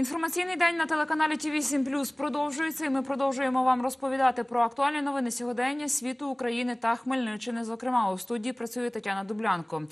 Інформаційний день на телеканалі ТВ 7 продовжується. І ми продовжуємо вам розповідати про актуальні новини сьогодення світу України та Хмельниччини. Зокрема, у студії працює Тетяна Дублянко.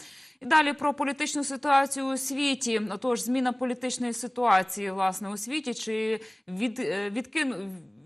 І далі про політичну ситуацію у світі. Отож, зміна політичної ситуації власне у світі чи від, е, відкину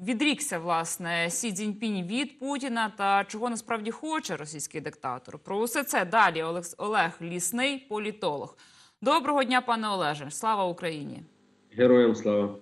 відрікся власне Сі Цзіньпінь від Путіна та чого насправді хоче російський диктатор. Про усе це далі Олег, Олег Лісний, політолог. Доброго дня, пане Олеже. Слава Україні. Героям слава.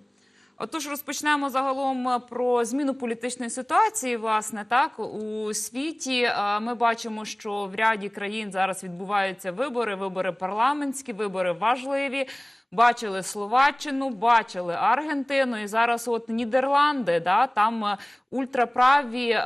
Отож, розпочнемо загалом е, про зміну політичної ситуації. Власне, так у світі Е, ми бачимо, що в ряді країн зараз відбуваються вибори. Вибори парламентські, вибори важливі. Бачили Словаччину, бачили Аргентину, і зараз от Нідерланди. Да, там е, ультраправі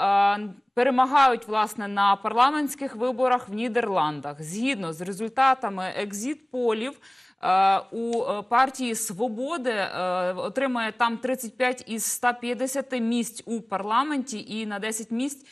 перемагають власне на парламентських виборах в Нідерландах. Згідно з результатами екзит-полів, Е, у е, партії Свободи е, отримає там 35 із 150 місць у парламенті і на 10 місць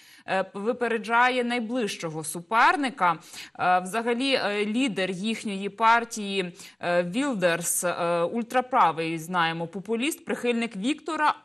випереджає найближчого суперника. Е, Взагалі, е, лідер їхньої партії е, Вілдерс, е, ультраправий, знаємо, популіст, прихильник Віктора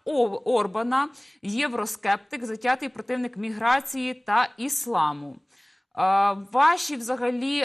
Орбана, євроскептик, затятий противник міграції та ісламу. Е, Ваші взагалі.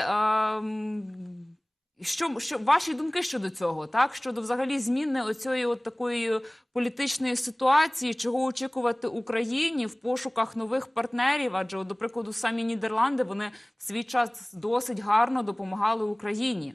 Що, що ваші думки щодо цього, так щодо взагалі зміни оцієї от такої політичної ситуації, чого очікувати Україні в пошуках нових партнерів? Адже, от, до прикладу, самі Нідерланди вони в свій час досить гарно допомагали Україні.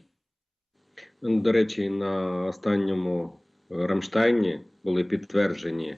До речі, на останньому Рамштайні були підтверджені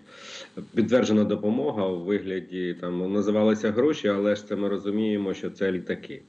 підтверджена допомога у вигляді там називалися гроші, але ж це ми розуміємо, що це літаки.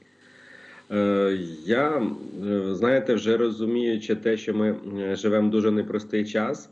Е, Я е, знаєте, вже розуміючи те, що ми е, живемо дуже непростий час.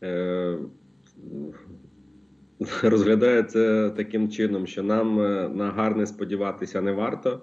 Розглядаю це таким чином, що нам на гарне сподіватися не варто.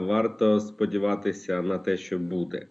Варто сподіватися на те, що буде.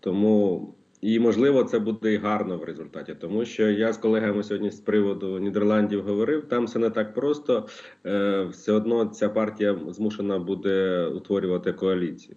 Тому і можливо це буде і гарно в результаті, тому що я з колегами сьогодні з приводу Нідерландів говорив. Там все не так просто. Е, Все одно ця партія змушена буде утворювати коаліцію.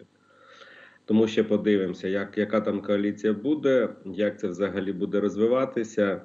Тому ще подивимося, як, яка там коаліція буде, як це взагалі буде розвиватися.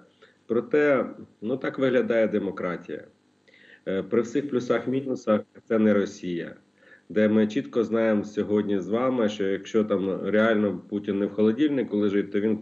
Проте, ну так виглядає демократія. Е, При всіх плюсах-мінусах це не Росія, де ми чітко знаємо сьогодні з вами, що якщо там реально Путін не в холодильнику лежить, то він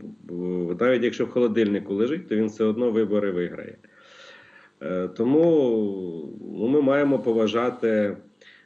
навіть якщо в холодильнику лежить, то він все одно вибори виграє. Е, Тому ну, ми маємо поважати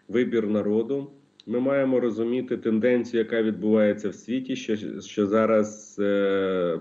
вибір народу. Ми маємо розуміти тенденцію, яка відбувається в світі, що, що зараз е,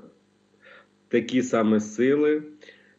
такі саме сили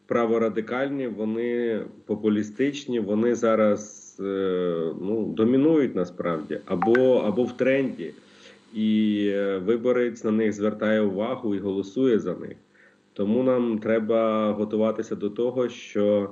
праворадикальні, вони популістичні, вони зараз е, ну, домінують насправді або, або в тренді. І е, виборець на них звертає увагу і голосує за них. Тому нам треба готуватися до того, що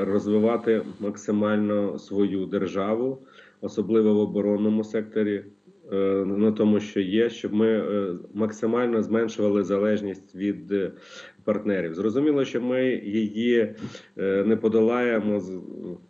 розвивати максимально свою державу, особливо в оборонному секторі, на тому, що є, щоб ми е, максимально зменшували залежність від е, партнерів. Зрозуміло, що ми її е, не подолаємо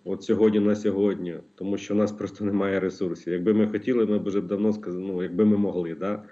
от сьогодні на сьогодні, тому що в нас просто немає ресурсів. Якби ми хотіли, ми б вже давно сказали, ну якби ми могли, да.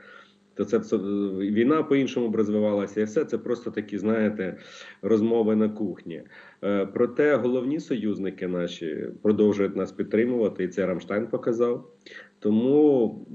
То це е, війна по-іншому б розвивалася, і все це просто такі, знаєте, розмови на кухні. Е, Проте головні союзники наші продовжують нас підтримувати, і це Рамштайн показав. Тому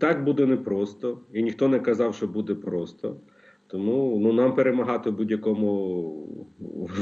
так буде непросто, і ніхто не казав, що буде просто. Тому ну, нам перемагати в будь-якому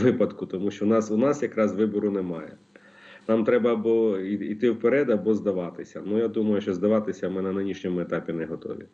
випадку, тому що у нас, у нас якраз вибору немає. Нам треба або йти вперед, або здаватися. Ну я думаю, що здаватися ми на нинішньому етапі не готові.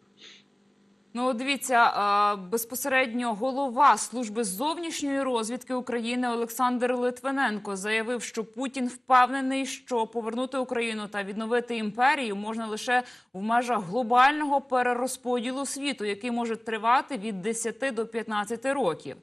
Ну, дивіться, безпосередньо голова служби зовнішньої розвідки України Олександр Литвиненко заявив, що Путін впевнений, що повернути Україну та відновити імперію можна лише в межах глобального перерозподілу світу, який може тривати від 10 до 15 років.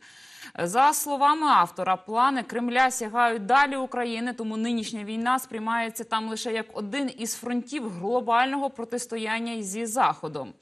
За словами автора, плани Кремля сягають далі України, тому нинішня війна сприймається там лише як один із фронтів глобального протистояння зі заходом.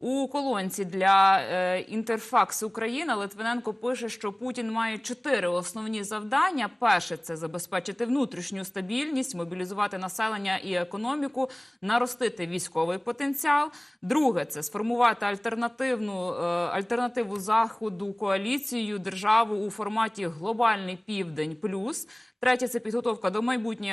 У колонці для е, інтерфакс Україна Литвиненко пише, що Путін має чотири основні завдання: перше це забезпечити внутрішню стабільність, мобілізувати населення і економіку, наростити військовий потенціал. Друге це сформувати альтернативну е, альтернативу заходу коаліцію державу у форматі глобальний південь плюс. Третє це підготовка до майбутньої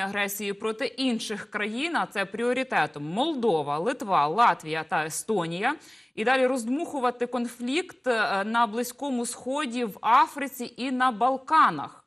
агресії проти інших країн. А це пріоритетом Молдова, Литва, Латвія та Естонія. І далі роздмухувати конфлікт е, на Близькому Сході, в Африці і на Балканах.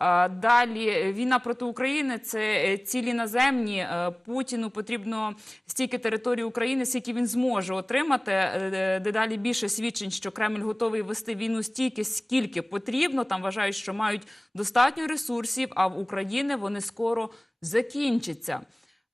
Е, Далі війна проти України це е, цілі наземні. Е, Путіну потрібно стільки території України, скільки він зможе отримати. Е, Дедалі більше свідчень, що Кремль готовий вести війну стільки, скільки потрібно. Там вважають, що мають достатньо ресурсів, а в Україні вони скоро закінчаться.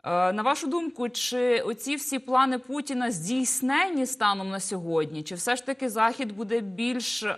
Е, На вашу думку, чи оці всі плани Путіна здійсненні станом на сьогодні? Чи все ж таки Захід буде більш е,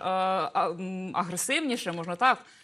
агресивніше, можна так, е,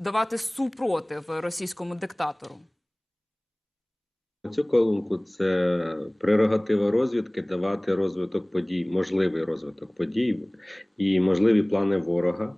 давати супротив російському диктатору? Цю колонку це прерогатива розвідки давати розвиток подій, можливий розвиток подій і можливі плани ворога.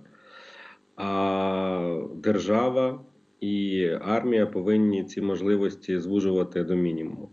А держава і армія повинні ці можливості звужувати до мінімуму.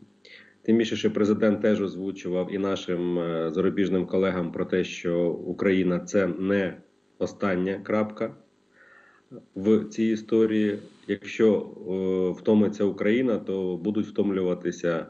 Тим більше, що президент теж озвучував і нашим е, зарубіжним колегам про те, що Україна це не остання крапка в цій історії. Якщо е, втомиться Україна, то будуть втомлюватися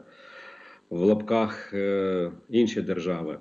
в лапках е, інші держави.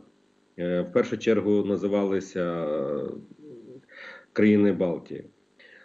Е, в першу чергу називалися е, країни Балтії.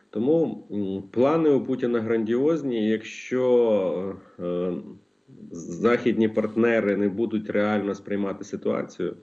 Тому м, плани у Путіна грандіозні. Якщо е, західні партнери не будуть реально сприймати ситуацію,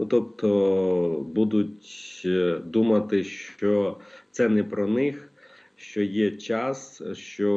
ну тобто будуть е, думати, що це не про них, що є час, що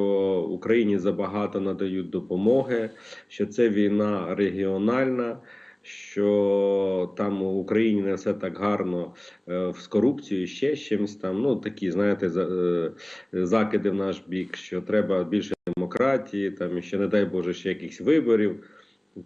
Україні забагато надають допомоги, що це війна регіональна. Що там у Україні не все так гарно е, з корупцією, ще чимось там. Ну такі, знаєте, е, закиди в наш бік, що треба більше демократії, там ще не дай Боже, ще якихось виборів.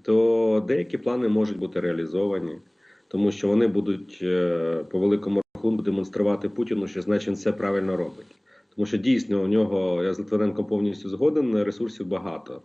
То деякі плани можуть бути реалізовані, тому що вони будуть е, по великому рахунку демонструвати Путіну, що значить все правильно робить. Тому що дійсно у нього я з Литвиненком повністю згоден, ресурсів багато.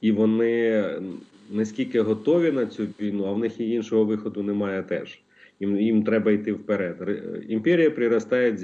І вони не скільки готові на цю війну, а в них і іншого виходу немає теж. Їм, їм треба йти вперед. Імперія приростає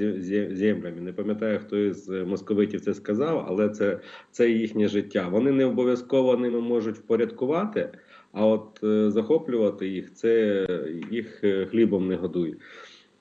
землями. Не пам'ятаю, хто із московитів це сказав, але це, це їхнє життя. Вони не обов'язково ними можуть впорядкувати, а от е, захоплювати їх це їх е, хлібом не годує.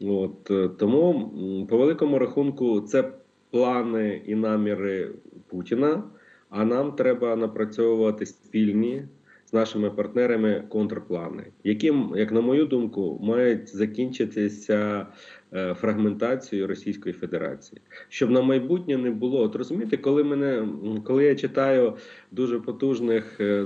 От е, тому по великому рахунку це плани і наміри Путіна. А нам треба напрацьовувати спільні з нашими партнерами контрплани, яким, як на мою думку, мають закінчитися фрагментацією Російської Федерації, щоб на майбутнє не було. От розумієте, коли мене коли я читаю дуже потужних е,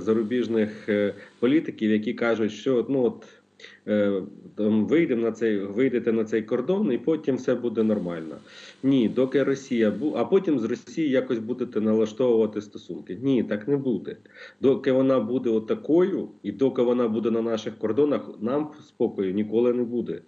зарубіжних е, політиків, які кажуть, що ну от. е, Там вийдемо на цей, вийдете на цей кордон, і потім все буде нормально. Ні, доки Росія бу, а потім з Росії якось будете налаштовувати стосунки. Ні, так не буде. Доки вона буде отакою, і доки вона буде на наших кордонах, нам спокою ніколи не буде.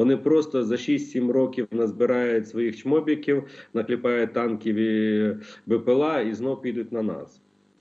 Вони просто за 6-7 років назбирають своїх чмобіків, накліпають танків і БПЛА і знов підуть на нас.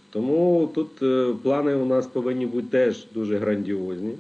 Тому тут е, плани у нас повинні бути теж дуже грандіозні.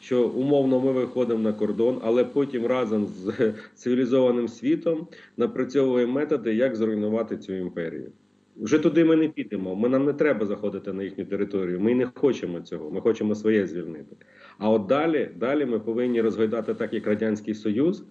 Що умовно ми виходимо на кордон, але потім разом з цивілізованим світом напрацьовуємо методи, як зруйнувати цю імперію. Вже туди ми не підемо. Ми нам не треба заходити на їхню територію. Ми не хочемо цього. Ми хочемо своє звільнити. А от далі, далі ми повинні розглядати так, як Радянський Союз,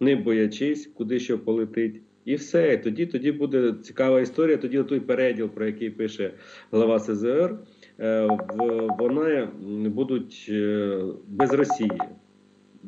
не боячись, куди що полетить. І все. Тоді, тоді буде цікава історія. Тоді той переділ, про який пише глава СЗР, е, вони будуть е, без Росії.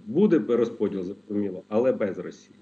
Буде розподіл, зрозуміло, але без Росії.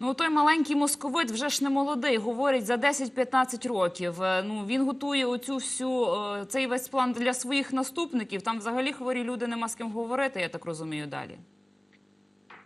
Ну, той маленький московит вже ж не молодий. Говорить за 10-15 років. Е, Ну він готує оцю всю е, цей весь план для своїх наступників. Там взагалі хворі люди нема з ким говорити. Я так розумію далі.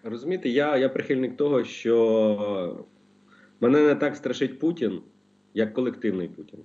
Розумієте, я, я прихильник того, що мене не так страшить Путін, як колективний Путін.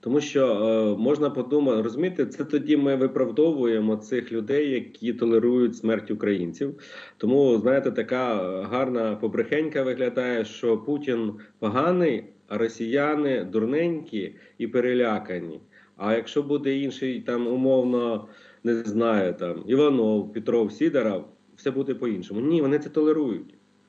Тому що е, можна подумати, розумієте, це тоді ми виправдовуємо цих людей, які толерують смерть українців. Тому, знаєте, така гарна побрехенька виглядає, що Путін поганий, а росіяни дурненькі і перелякані. А якщо буде інший, там умовно, не знаю, там Іванов, Петров, Сідоров, все буде по-іншому. Ні, вони це толерують.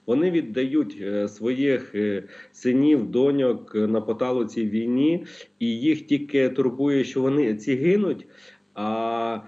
Вони віддають е, своїх е, синів, доньок е, на поталу цій війні, і їх тільки турбує, що вони ці гинуть, а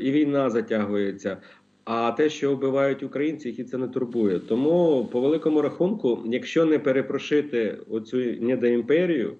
і війна затягується. А те, що вбивають українці, їх і це не турбує. Тому, по великому рахунку, якщо не перепрошити оцю недоімперію,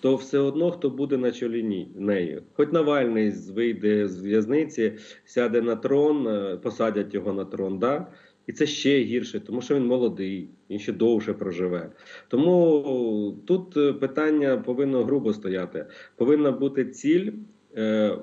то все одно хто буде на чолі неї. Хоч Навальний вийде з в'язниці, сяде на трон, посадять його на трон, да? І це ще гірше, тому що він молодий, він ще довше проживе. Тому тут е, питання повинно грубо стояти. Повинна бути ціль е,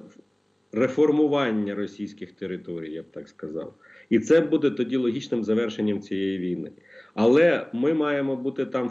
реформування російських територій, я б так сказав. І це буде тоді логічним завершенням цієї війни. Але ми маємо бути там,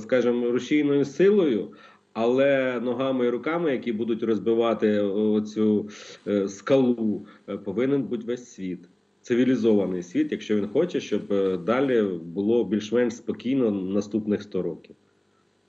скажімо, рушійною силою. Але ногами і руками, які будуть розбивати оцю е, скалу, повинен бути весь світ. Цивілізований світ, якщо він хоче, щоб е, далі було більш-менш спокійно наступних 100 років.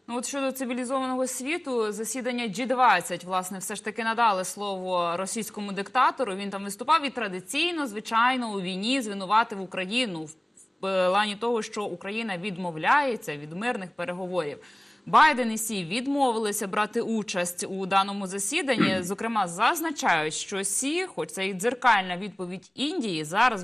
Ну, от щодо цивілізованого світу, засідання G20, власне, все ж таки надали слово російському диктатору. Він там виступав і традиційно, звичайно, у війні звинуватив Україну в плані того, що Україна відмовляється від мирних переговорів. Байден і Сі відмовилися брати участь у даному засіданні. Зокрема, зазначають, що Сі, хоч це і дзеркальна відповідь Індії, зараз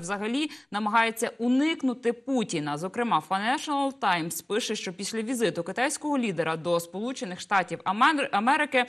взагалі намагається уникнути Путіна. Зокрема, Financial Times пише, що після візиту китайського лідера до Сполучених Штатів Амер- Америки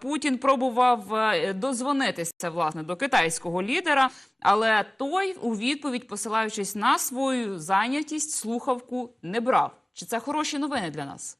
Путін пробував е, дозвонитися власне до китайського лідера, але той у відповідь, посилаючись на свою зайнятість, слухавку не брав. Чи це хороші новини для нас?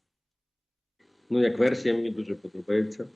Ну, як версія мені дуже подобається.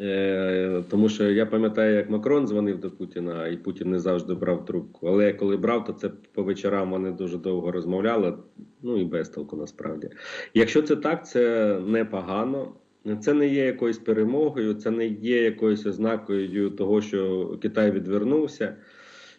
Е, тому що я пам'ятаю, як Макрон дзвонив до Путіна, і Путін не завжди брав трубку. Але коли брав, то це по вечорам вони дуже довго розмовляли. Ну і без толку насправді. Якщо це так, це непогано. Це не є якоюсь перемогою, це не є якоюсь ознакою того, що Китай відвернувся.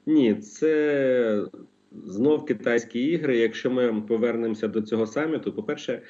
Ні, це знов китайські ігри. Якщо ми повернемося до цього саміту, по-перше,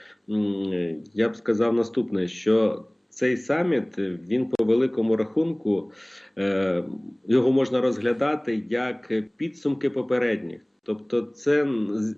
я б сказав наступне: що цей саміт він по великому рахунку е, його можна розглядати як підсумки попередніх. Тобто, це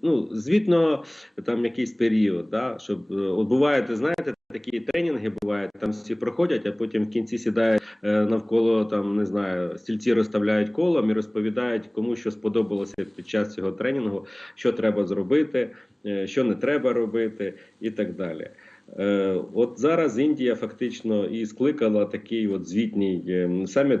ну, звітно там якийсь період, да, щоб е, от буваєте, знаєте, такі тренінги бувають, там всі проходять, а потім в кінці сідають е, навколо там, не знаю, стільці розставляють колом і розповідають, кому що сподобалося під час цього тренінгу, що треба зробити, е, що не треба робити, і так далі. Е, От зараз Індія фактично і скликала такий от звітній е, саміт,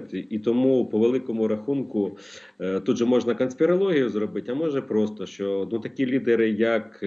і тому по великому рахунку е, тут же можна конспірологію зробити, а може просто що ну такі лідери, як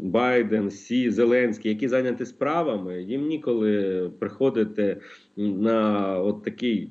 Байден, Сі, Зеленський, які зайняті справами, їм ніколи приходити на от такий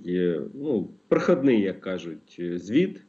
ну проходний, як кажуть, звіт.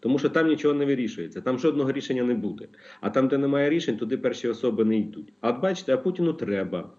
Тому що там нічого не вирішується, там жодного рішення не буде. А там, де немає рішень, туди перші особи не йдуть. А от бачите, а Путіну треба.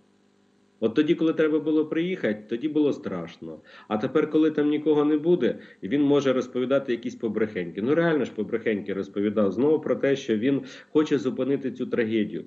От тоді, коли треба було приїхати, тоді було страшно. А тепер, коли там нікого не буде, він може розповідати якісь побрехеньки. Ну реально ж побрехеньки розповідав знову про те, що він хоче зупинити цю трагедію.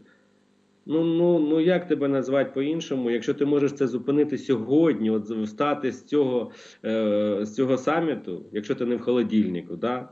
Ну, ну, ну як тебе назвати по-іншому, якщо ти можеш це зупинити сьогодні, от встати з цього, е, з цього саміту, якщо ти не в холодильнику, да?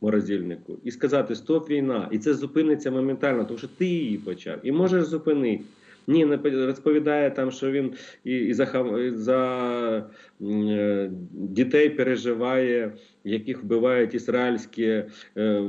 Морозильнику, і сказати Стоп війна, і це зупиниться моментально, тому що ти її почав, і можеш зупинити. Ні, не розповідає там, що він і, і за, і за е, дітей переживає, яких вбивають ізраїльські е,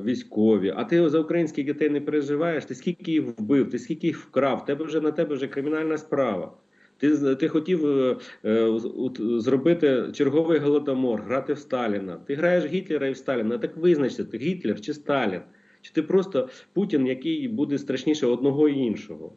військові. А ти за українських дітей не переживаєш? Ти скільки їх вбив, ти скільки їх вкрав? Тебе вже на тебе вже кримінальна справа. Ти, ти хотів е, е, зробити черговий голодомор, грати в Сталіна. Ти граєш Гітлера і в Сталіна. Так визначся, ти Гітлер чи Сталін? Чи ти просто Путін, який буде страшніше одного і іншого?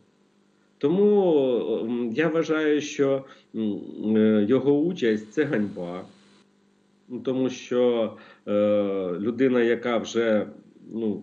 Тому м, я вважаю, що е, його участь це ганьба, тому що е, людина, яка вже ну,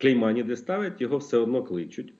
клейма ніде ставить, його все одно кличуть.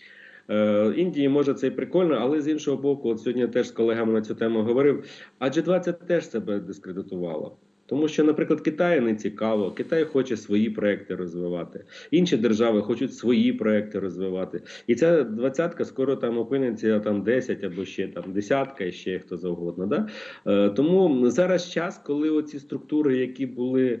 Е, Індії може це і прикольно, але з іншого боку, от сьогодні я теж з колегами на цю тему говорив. А G20 теж себе дискредитувало. Тому що, наприклад, Китаю не цікаво, Китай хоче свої проекти розвивати, інші держави хочуть свої проекти розвивати. І ця двадцятка скоро там опиниться там 10 або ще там десятка, ще хто завгодно. Да? Е, тому зараз час, коли оці структури, які були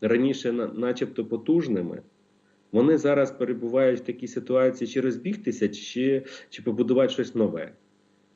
раніше, на- начебто потужними, вони зараз перебувають в такій ситуації, чи розбігтися, чи, чи побудувати щось нове.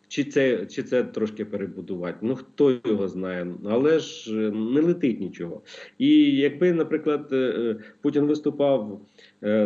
Чи це, чи це трошки перебудувати? Ну хто його знає, але ж е, не летить нічого. І якби, наприклад, е, е, Путін виступав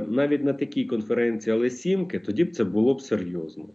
навіть на такій конференції, але сімки, тоді б це було б серйозно.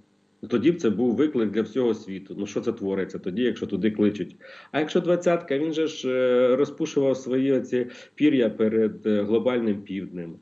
Тоді б це був виклик для всього світу. Ну що це твориться тоді, якщо туди кличуть? А якщо двадцятка, він же ж розпушував свої оці пір'я перед глобальним півднем,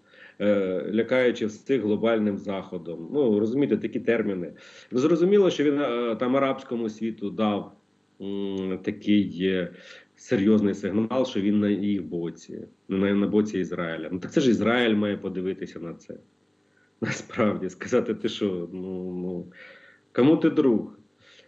е, лякаючи всіх глобальним заходом. Ну розумієте, такі терміни. Зрозуміло, що він е, там арабському світу дав такий е, серйозний сигнал, що він на їх боці, на, на боці Ізраїля. Ну так це ж Ізраїль має подивитися на це. Насправді сказати, ти що, ну, ну кому ти друг?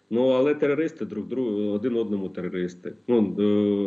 Ну, але терористи друг другу один одному терористи. Ну,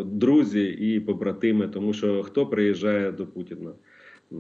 друзі і побратими, тому що хто приїжджає до Путіна?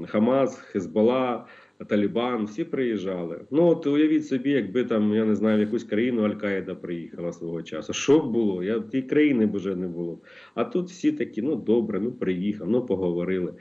Хамас, Хезбола, Талібан, всі приїжджали. Ну от уявіть собі, якби там, я не знаю, в якусь країну Аль-Каїда приїхала свого часу. Що б було? Я тій країни б вже не було. А тут всі такі, ну добре, ну приїхав, ну поговорили.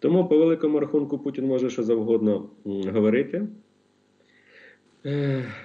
Тому по великому рахунку Путін може що завгодно говорити.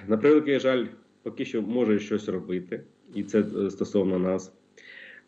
На превеликий жаль, поки що може щось робити, і це е, стосовно нас.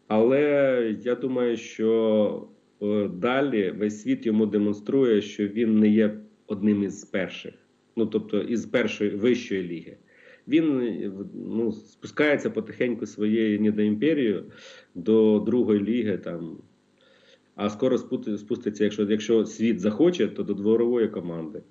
Але я думаю, що е, далі весь світ йому демонструє, що він не є одним із перших, ну тобто із першої вищої ліги. Він е, ну, спускається потихеньку своєю недоімперією до другої ліги, там, а скоро спуститься, якщо, якщо світ захоче, то до дворової команди.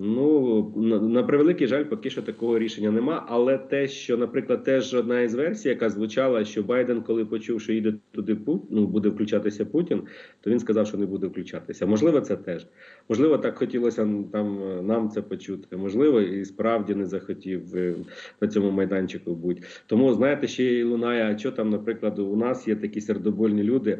Ну, на, на превеликий жаль, поки що такого рішення нема. Але те, що, наприклад, теж одна із версій, яка звучала, що Байден, коли почув, що їде туди ну, буде включатися Путін, то він сказав, що не буде включатися. Можливо, це теж. Можливо, так хотілося там е, нам це почути. Можливо, і справді не захотів е, на цьому майданчику бути. Тому знаєте, ще й лунає, а що там, наприклад, у нас є такі сердобольні люди.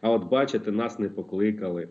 А от бачите, нас не покликали.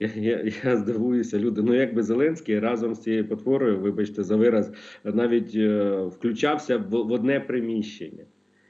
Я, я, я здивуюся, люди. Ну якби Зеленський разом з цією потворою, вибачте за вираз, навіть е, включався в, в одне приміщення.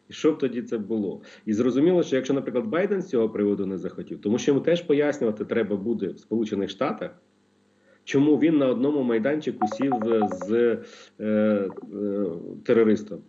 І що б тоді це було? І зрозуміло, що якщо, наприклад, Байден з цього приводу не захотів, тому що йому теж пояснювати треба буде в Сполучених Штатах, чому він на одному майданчику сів е, з е, е, терористом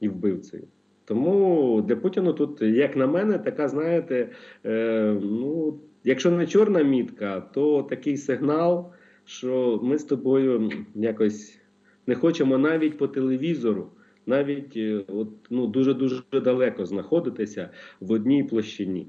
і вбивцею. Тому для Путіна тут, як на мене, така, знаєте, е, ну, якщо не чорна мітка, то такий сигнал, що ми з тобою якось не хочемо навіть по телевізору, навіть е, от, ну, дуже дуже далеко знаходитися в одній площині.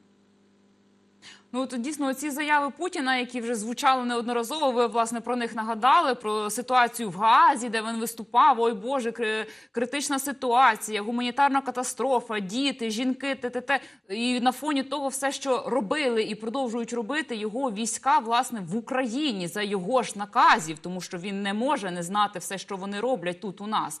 Ну то дійсно ці заяви Путіна, які вже звучали неодноразово. Ви власне про них нагадали про ситуацію в Гаазі, де він виступав. Ой Боже, кри- критична ситуація, гуманітарна катастрофа, діти, жінки, ТТТ. І на фоні того, все, що робили і продовжують робити його війська, власне, в Україні за його ж наказів, тому що він не може не знати все, що вони роблять тут у нас.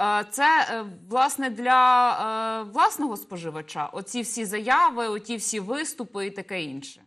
Е, Це е, власне для е, власного споживача. Оці всі заяви, оті всі виступи і таке інше.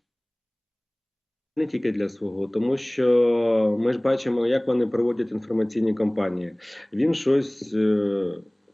Не тільки для свого, тому що ми ж бачимо, як вони проводять інформаційні кампанії. Він щось,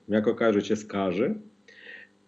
м'яко кажучи, скаже,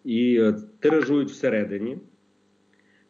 і тиражують всередині.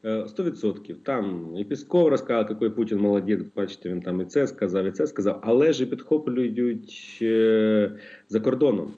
Е, 100%. Там і Пісков розказав, який Путін молодець, бачите, він там і це сказав, і це сказав, але ж і підхоплюють е, за кордоном.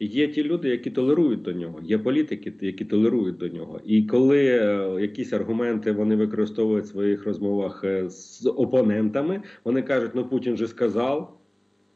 Є ті люди, які толерують до нього, є політики, які толерують до нього. І коли е, якісь аргументи вони використовують в своїх розмовах е, з опонентами, вони кажуть: ну Путін же сказав.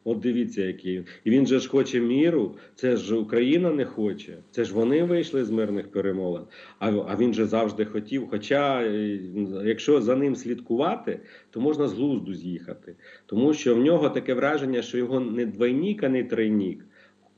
От дивіться, який. І він же ж хоче міру, це ж Україна не хоче. Це ж вони вийшли з мирних перемовин. А, а він же завжди хотів. Хоча, е, якщо за ним слідкувати, то можна з глузду з'їхати. Тому що в нього таке враження, що його не двойнік, а не тройнік.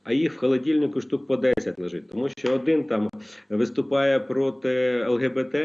А їх в холодильнику штук по 10 лежить. Тому що один там виступає проти ЛГБТ,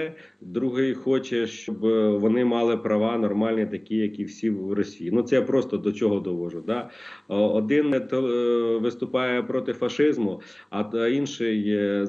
другий хоче, щоб вони мали права нормальні, такі, як і всі в Росії. Ну це я просто до чого довожу. Да? Один е, е, виступає проти фашизму, а інший е,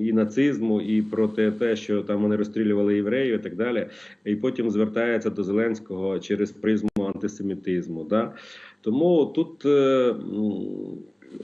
і нацизму, і проти те, що там вони розстрілювали євреїв і так далі. І потім звертається до Зеленського через призму антисемітизму. Да? Тому тут.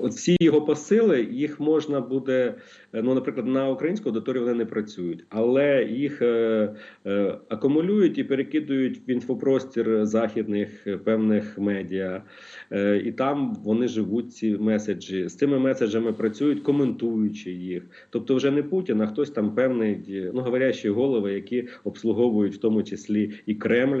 Всі його посили, їх можна буде, е, ну, наприклад, на українську аудиторію вони не працюють, але їх е, е, акумулюють і перекидують в інфопростір західних е, певних медіа, е, і там вони живуть ці меседжі. З цими меседжами працюють, коментуючи їх. Тобто, вже не Путін, а хтось там певний, е, ну говорящі голови, які обслуговують в тому числі і Кремль,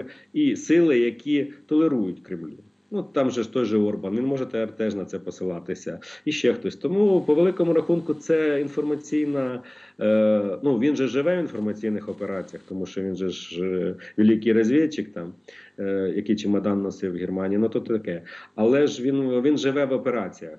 і сили, які толерують Кремлю. Ну там же ж той же Орбан, він може теж на це посилатися, і ще хтось. Тому по великому рахунку це інформаційна. Е, ну він же живе в інформаційних операціях, тому що він же ж е, великий розвідчик, там е, який чемодан носив в Германії. Ну то таке. Але ж він, він живе в операціях.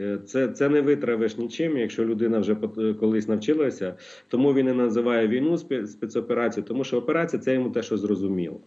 Е, Це, це не витравиш нічим, якщо людина вже колись навчилася. Тому він і називає війну спецоперацією, тому що операція це йому те, що зрозуміло.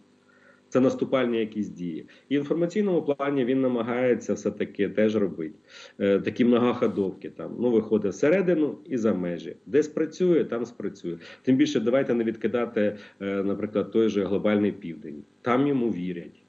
Це наступальні якісь дії. І в інформаційному плані він намагається все-таки теж робити. Е, такі многоходовки там. Ну, виходить всередину і за межі. Де спрацює, там спрацює. Тим більше давайте не відкидати, е, наприклад, той же глобальний південь. Там йому вірять.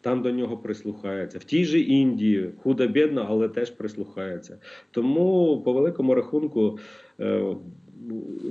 Там до нього прислухаються. В тій же Індії худо-бідно, але теж прислухаються. Тому, по великому рахунку, е,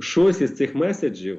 щось із цих меседжів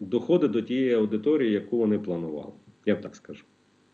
доходить до тієї аудиторії, яку вони планували. Я б так скажу.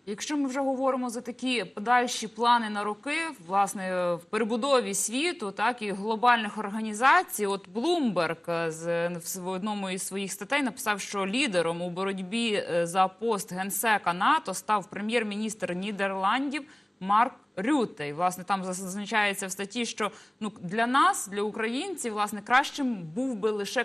Якщо ми вже говоримо за такі подальші плани на роки, власне, в перебудові світу, так і глобальних організацій, от Блумберг з в одному із своїх статей написав, що лідером у боротьбі е, за пост генсека НАТО став прем'єр-міністр Нідерландів Марк Рюте. І власне там зазначається в статті, що ну для нас, для українців, власне, кращим був би лише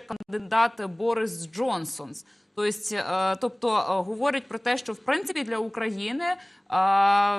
кандидат Борис Джонсонс. Тобто, е, тобто е, говорить про те, що в принципі для України е,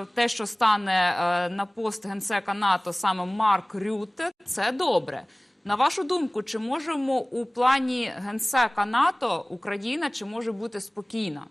те, що стане на пост генсека НАТО саме Марк Рюте, це добре. На вашу думку, чи можемо у плані генсека НАТО Україна чи може бути спокійна?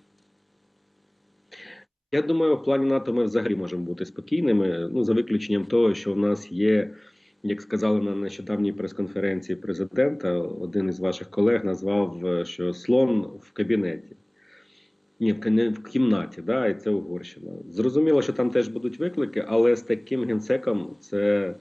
Я думаю, в плані НАТО ми взагалі можемо бути спокійними. Ну за виключенням того, що в нас є, як сказали на нещодавній прес-конференції президента, один із ваших колег назвав, е, що слон в кабінеті. Ні, в кімнаті, да, і це Угорщина. Зрозуміло, що там теж будуть виклики, але з таким генсеком це,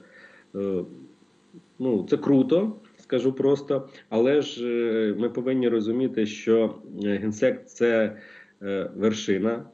е, ну, це круто, скажу просто. Але ж е, ми повинні розуміти, що генсек це вершина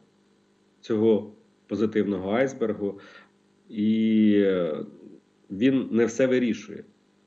цього позитивного айсбергу, і е, він не все вирішує.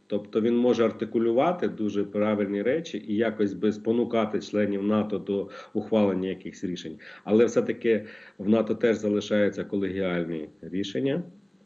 Тобто він може артикулювати дуже правильні речі і якось би спонукати членів НАТО до ухвалення якихось рішень. Але все-таки в НАТО теж залишаються колегіальні рішення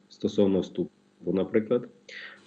стосовно вступу, наприклад.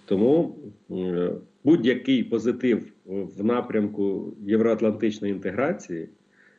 Тому е, будь-який позитив в напрямку євроатлантичної інтеграції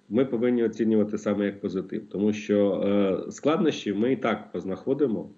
ми повинні оцінювати саме як позитив, тому що е, складнощі ми і так познаходимо,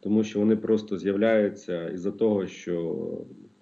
тому що вони просто з'являються із-за того, що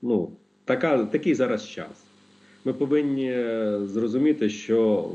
ну, така, такий зараз час. Ми повинні е, зрозуміти, що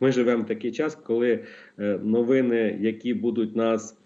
ми живемо в такий час, коли е, новини, які будуть нас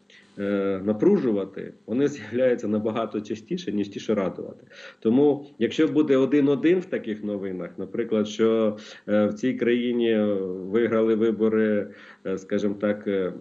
напружувати, вони з'являються набагато частіше, ніж ті, що радувати. Тому, якщо буде один-один в таких новинах, наприклад, що е, в цій країні е, виграли вибори, е, скажімо так, е,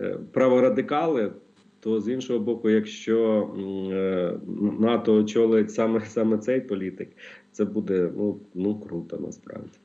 е, праворадикали. То з іншого боку, якщо е, НАТО очолить саме саме цей політик, це буде ну, ну круто насправді.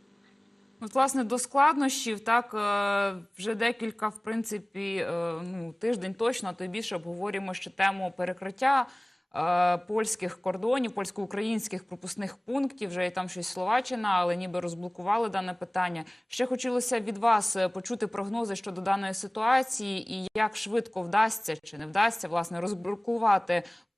От, власне, до складнощів так е, вже декілька, в принципі, е, ну тиждень точно, то й більше обговорюємо ще тему перекриття е, польських кордонів, польсько-українських пропускних пунктів. Вже і там щось Словаччина, але ніби розблокували дане питання. Ще хотілося від вас почути прогнози щодо даної ситуації і як швидко вдасться чи не вдасться власне розблокувати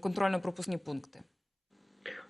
контрольно-пропускні пункти.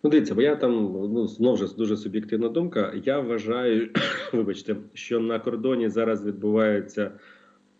Ну, дивіться, бо я там ну знову ж дуже суб'єктивна думка. Я вважаю, вибачте, що на кордоні зараз відбувається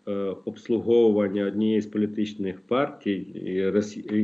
е, обслуговування однієї з політичних партій і Росі-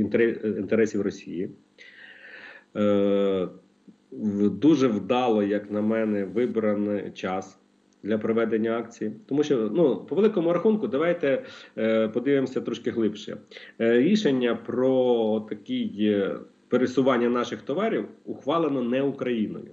інтересів Росії. Е, Дуже вдало, як на мене, вибраний час для проведення акції. Тому що, ну, по великому рахунку, давайте е, подивимося трошки глибше. Е, рішення про такі пересування наших товарів ухвалено не Україною.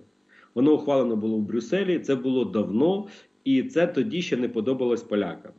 Воно ухвалено було в Брюсселі, це було давно, і це тоді ще не подобалось полякам.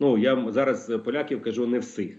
Ну, я зараз поляків кажу не всіх.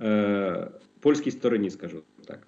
Е, польській стороні скажу так.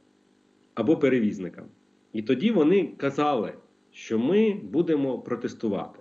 Або перевізникам. І тоді вони казали, що ми будемо протестувати.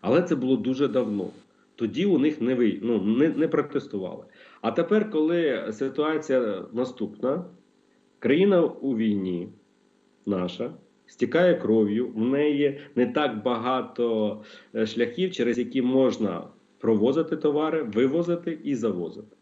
Але це було дуже давно. Тоді у них не, ви, ну, не, не протестували. А тепер, коли ситуація наступна, країна у війні наша стікає кров'ю, в неї не так багато е, шляхів, через які можна провозити товари, вивозити і завозити.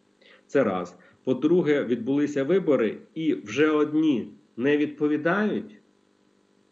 Це раз. По-друге, відбулися вибори, і вже одні не відповідають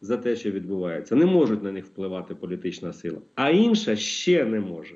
за те, що відбувається, не можуть на них впливати політична сила, а інша ще не може.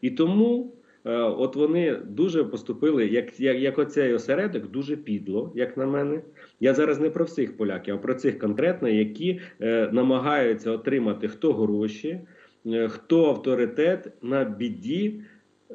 І тому от вони дуже поступили, як, як, як оцей осередок, дуже підло, як на мене. Я зараз не про всіх поляків, а про цих конкретно, які е, намагаються отримати хто гроші, е, хто авторитет на біді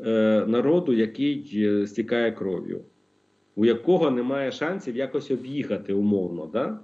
е, народу, який е, стікає кров'ю, у якого немає шансів якось об'їхати умовно. Да?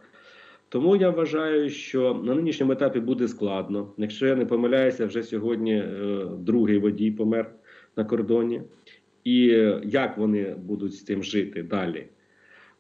Тому я вважаю, що на нинішньому етапі буде складно. Якщо я не помиляюся, вже сьогодні е, другий водій помер на кордоні. І е, як вони будуть з цим жити далі,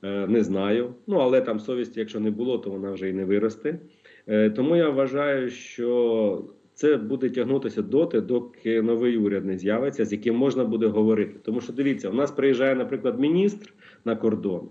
е, не знаю. Ну але там совісті, якщо не було, то вона вже і не виросте. Е, тому я вважаю, що це буде тягнутися доти, доки новий уряд не з'явиться, з яким можна буде говорити. Тому що дивіться, у нас приїжджає, наприклад, міністр на кордон.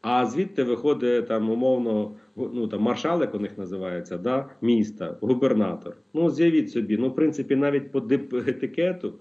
А звідти виходить там умовно ну там маршалик у них називається, да, міста, губернатор. Ну, з'явіть собі. Ну, в принципі, навіть по етикету,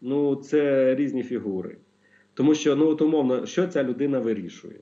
ну це різні фігури. Тому що, ну от умовно, що ця людина вирішує?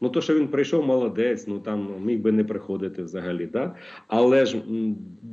Ну, то, що він прийшов, молодець, ну там міг би не приходити взагалі, да? але ж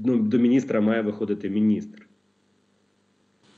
ну, до міністра має виходити міністр.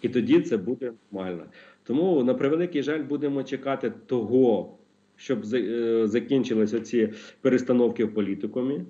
І тоді це буде нормально. Тому, на превеликий жаль, будемо чекати того, щоб е, закінчились оці перестановки в політикумі.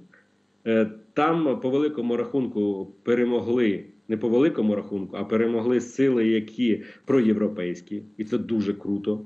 Е, Там, по великому рахунку, перемогли не по великому рахунку, а перемогли сили, які проєвропейські, і це дуже круто,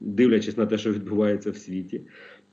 дивлячись на те, що відбувається в світі.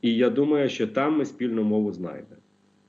І я думаю, що там ми спільну мову знайдемо.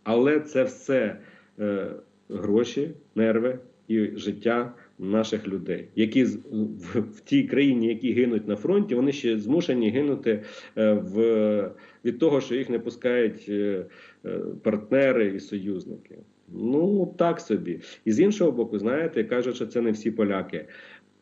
Але це все е, гроші, нерви і життя наших людей, які в, в тій країні, які гинуть на фронті, вони ще змушені гинути е, в, від того, що їх не пускають е, е, партнери і союзники. Ну так собі. І з іншого боку, знаєте, кажуть, що це не всі поляки.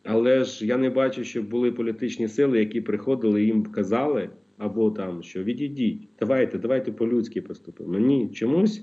Але ж я не бачу, щоб були політичні сили, які приходили і їм казали, або там що відійдіть, давайте, давайте по-людськи поступимо. Ні, чомусь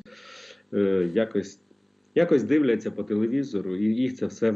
е, якось, якось дивляться по телевізору, і їх це все.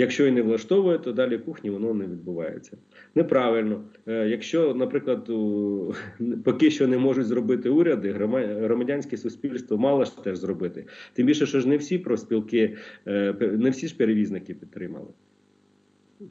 Якщо і не влаштовує, то далі кухні воно не відбувається. Неправильно. Е, Якщо, наприклад, поки що не можуть зробити уряди, громадянське суспільство мало ж теж зробити. Тим більше, що ж не всі профспілки, е, не всі ж перевізники підтримали.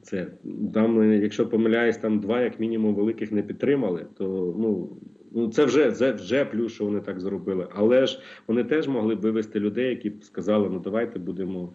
Це там, е, якщо помиляюсь, там два, як мінімум, великих не підтримали, то ну, ну це вже, це вже плюс, що вони так зробили. Але ж вони теж могли б вивести людей, які б сказали, ну давайте будемо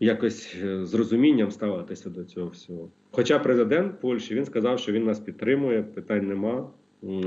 якось е, з розумінням ставитися до цього всього. Хоча президент Польщі він сказав, що він нас підтримує, питань нема.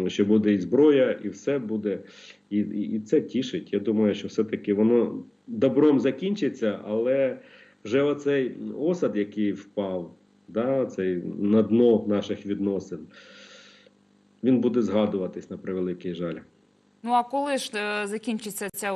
Що буде і зброя, і все буде, і, і, і це тішить. Я думаю, що все-таки воно добром закінчиться, але вже оцей осад, який впав, да, цей на дно наших відносин, він буде згадуватись на превеликий жаль. Ну а коли ж е, закінчиться ця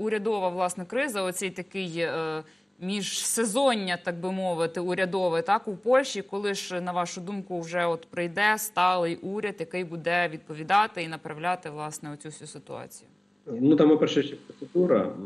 урядова власне криза, оцей такий е, міжсезоння, так би мовити, урядове, так у Польщі, коли ж на вашу думку вже от прийде сталий уряд, який буде відповідати і направляти власне оцю всю ситуацію? Ну там, по-перше, ще процедура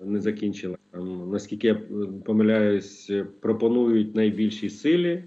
не закінчилася. Там, наскільки я е, помиляюсь, пропонують найбільшій силі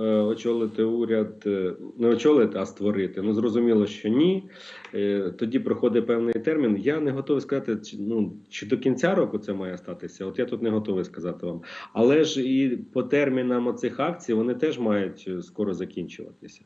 очолити уряд, е, не очолити, а створити. Ну зрозуміло, що ні. Е, Тоді проходить певний термін. Я не готовий сказати, чи, ну, чи до кінця року це має статися. От я тут не готовий сказати вам. Але ж і по термінам оцих акцій вони теж мають е, скоро закінчуватися.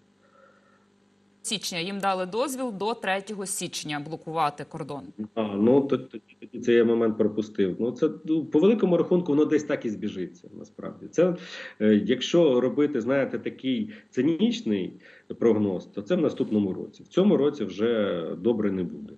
Січня їм дали дозвіл до 3 січня блокувати кордон. А, ну тоді, тоді це я момент пропустив. Ну це ну, по великому рахунку воно десь так і збіжиться. Насправді, це е, якщо робити, знаєте, такий цинічний прогноз, то це в наступному році. В цьому році вже добре не буде,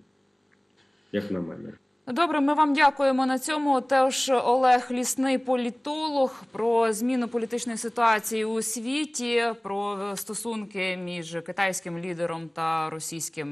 як на мене. Добре, ми вам дякуємо на цьому. Теж Олег Лісний, політолог, про зміну політичної ситуації у світі, про стосунки між китайським лідером та російським.